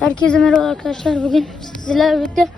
Herkese merhaba arkadaşlar. Bugün sizlerle birlikte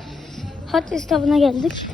hat esnafına geldik.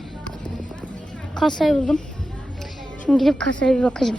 Kasayı buldum. Şimdi gidip kasaya bir bakacağım.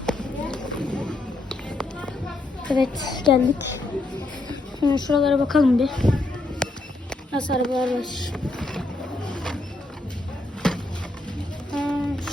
Evet geldik. Şimdi şuralara bakalım bir. Nasıl arabalar var.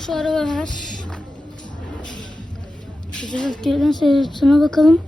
Şu araba var. Güzel seyircisine bakalım.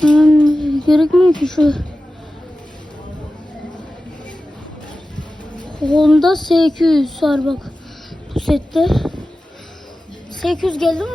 Hmm, gerekmiyor ki şu. Honda S200 var bak bu sette. S200 geldi mi?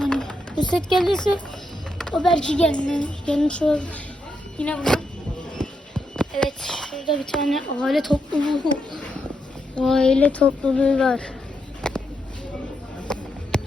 Yani bu set geldiyse o belki gelmiş. Gelmiş olabilir. Yine burada. Evet şurada bir tane aile topluluğu. Aile topluluğu var.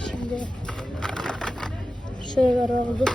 Şimdi şöyle var oldu.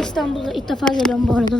İstanbul'da ilk defa geliyorum bu arada.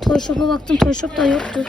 Toy Shop'a baktım, Toy Shop'ta yoktu.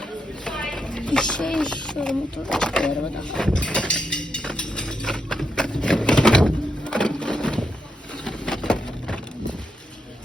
Bir şey şöyle motor çıktı arabada.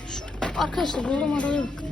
Şu- Arkadaşlar buldum arabaya bak.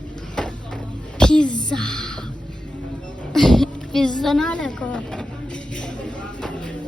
Pizza. Pizza ne alaka var?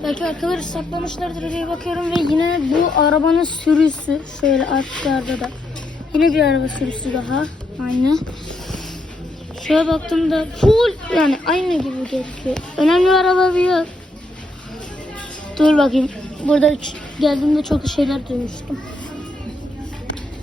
Belki arkaları saklamışlardır diye bakıyorum ve yine bu arabanın sürüsü şöyle arkalarda da yine bir araba sürüsü daha aynı. Şöyle baktığımda full yani aynı gibi gözüküyor. Önemli bir araba bir yok. Dur bakayım. Burada üç- geldiğimde çok şeyler duymuştum.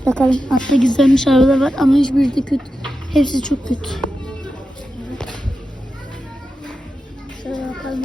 Bakalım altta gizlenmiş arabalar var ama hiçbiri de kötü. Hepsi çok kötü. Şöyle bakalım.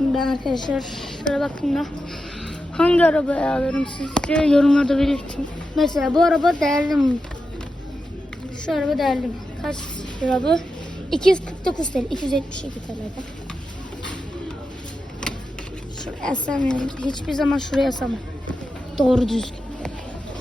Ben arkadaşlar şöyle bakın da hangi arabayı alırım sizce yorumlarda belirtin. Mesela bu araba değerli mi? Şu araba değerli mi? Kaç lira bu? 249 TL, 272 TL'de. Şuraya asamıyorum. Hiçbir zaman şuraya asamam. Doğru düzgün.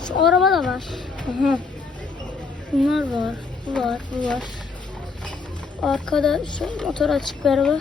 Şu araba da var. Aha. Bunlar var. Bu var. Bu var. Arkada şu motor açık bir araba.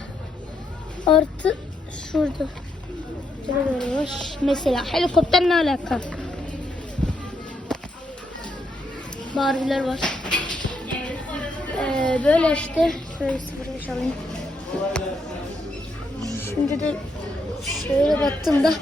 Artı şurada. Şurada var. Mesela helikopter ne alaka? Barbie'ler var. Ee, böyle işte. Şöyle sıfır alayım. Şimdi de şöyle baktığımda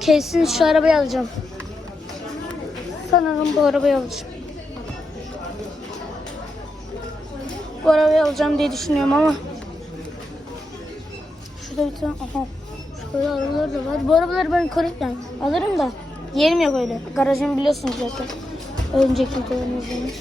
kesin şu arabayı alacağım. Sanırım bu arabayı alacağım. Bu arabayı alacağım diye düşünüyorum ama Şurada bir tane aha. Şöyle arabalar da var. Bu arabaları ben korkmam. Alırım da. Yerim yok öyle. Garajımı biliyorsunuz zaten. Önceki videolarını izlemiş.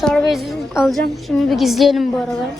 Şu arabayı alacağım. Şimdi bir gizleyelim bu arabayı.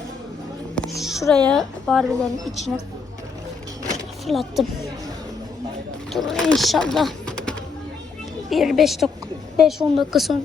Şuraya Barbie'lerin içine fırlattım. Dur inşallah. Bir beş dakika, beş on dakika sonra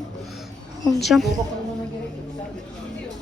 alacağım.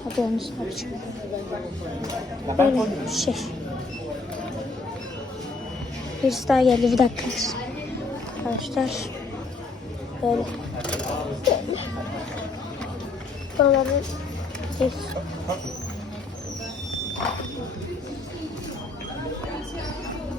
Onu yapacağım. Böyle bir şey. Birisi daha geldi bir dakika. Arkadaşlar. Böyle. Buraları kes.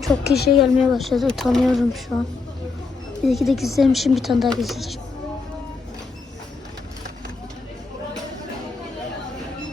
Çok kişi gelmeye başladı. Utanıyorum şu an. Bir iki de gizlemişim bir tane daha gizleyeceğim.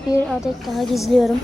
Bir adet daha gizliyorum.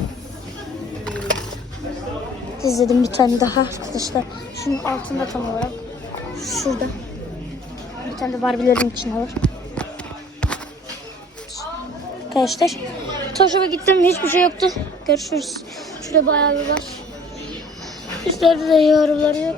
Gizledim bir tane daha arkadaşlar. Şunun altında tam olarak. Şurada. Bir tane de Barbie'lerin içinde var. Arkadaşlar. Toşova gittim hiçbir şey yoktu. Görüşürüz. Şurada bayağı bir var. Üstlerde de yavrular yok.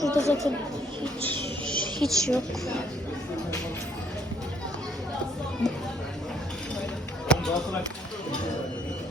Şurada zaten hiç hiç yok.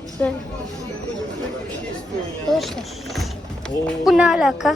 Güzel. Arkadaşlar. Ne alaka?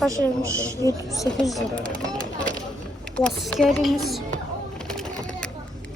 Kaç liraymış? 800 lira. Laskerimiz.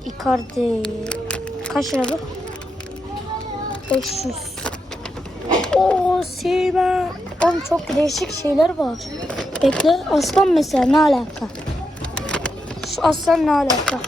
Icardi. Kaç lira bu? 500. Oo Sima. Oğlum çok değişik şeyler var. Bekle. Aslan mesela ne alaka? Şu aslan ne alaka?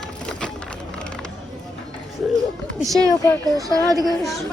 Bir şey yok arkadaşlar. Hadi görüşürüz.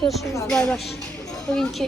görüşürüz. Bay bay. Bugünkü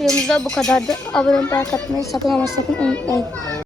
videomuzda bu kadardı. Abone olmayı, like atmayı sakın ama sakın unutmayın.